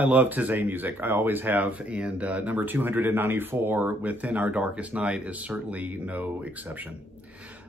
I love Taizé music. I always have. And uh, number 294, Within Our Darkest Night, is certainly no exception.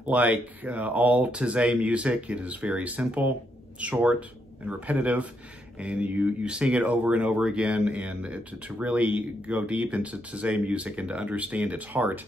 Like uh, all Taizé music, it is very simple, short, and repetitive. And you, you sing it over and over again. And to, to really go deep into Taizé music and to understand its heart,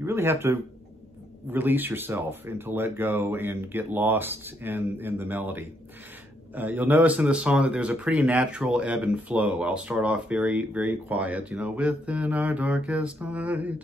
you really have to release yourself and to let go and get lost in, in the melody. Uh, you'll notice in the song that there's a pretty natural ebb and flow. I'll start off very, very quiet. You know, within our darkest night,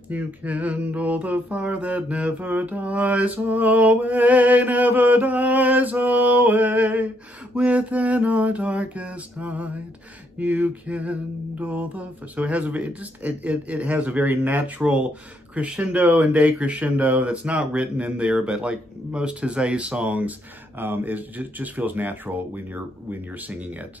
you kindle the fire that never dies away, never dies away. Within our darkest night, you kindle the fire. So it has a, it just, it, it, it has a very natural crescendo and decrescendo that's not written in there, but like most Taizé songs, um, it just, feels natural when you're when you're singing it.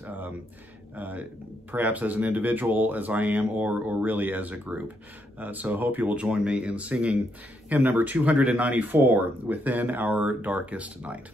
Um, uh, perhaps as an individual as I am or, or really as a group. Uh, so hope you will join me in singing hymn number 294, Within Our Darkest Night.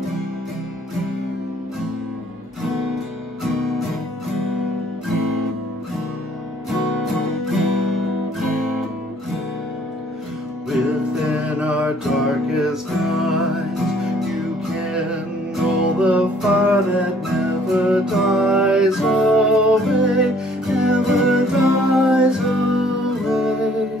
Our darkest night, you kindle the fire that never dies away, never dies away.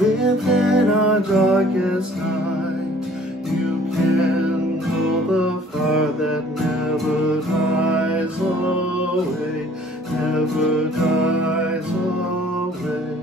Within our darkest night, you kindle the fire that never dies away, never dies away.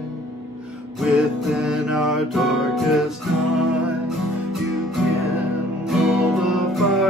Within our darkest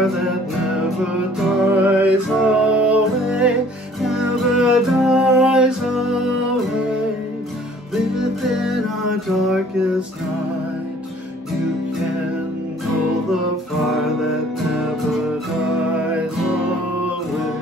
that never dies away, never dies away. Within our darkest night, you kindle the fire that never dies away,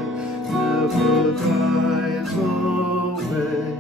never dies away.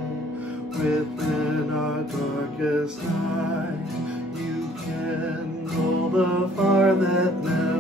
Within our darkest night, you kindle the fire that never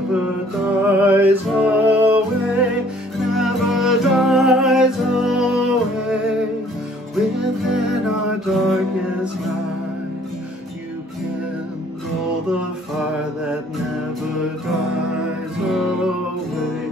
dies away, never dies away. Within our darkest night, you kindle the fire that never dies away,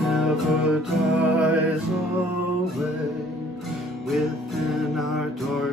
never dies away. Within our darkest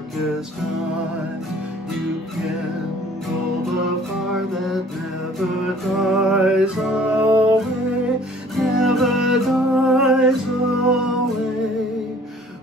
never dies away.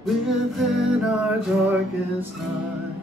Within our darkest night,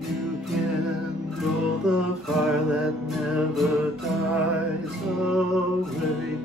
you kindle the fire that never dies away,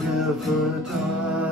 never dies